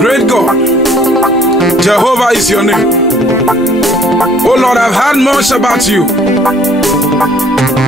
Great God, Jehovah is your name. Oh Lord, I've heard much about you.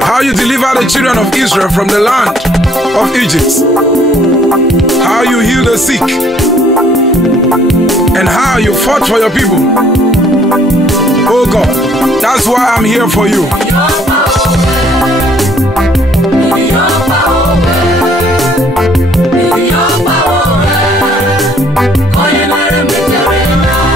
How you delivered the children of Israel from the land of Egypt. How you healed the sick. And how you fought for your people. Oh God, that's why I'm here for you.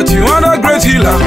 That you are great healer.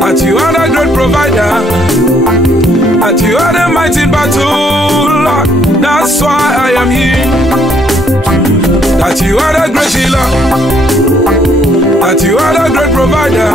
That you are great provider. That you are the mighty battle. That's why You are the great provider.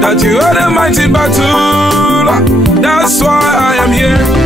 That you are the mighty battle. That's why I am here.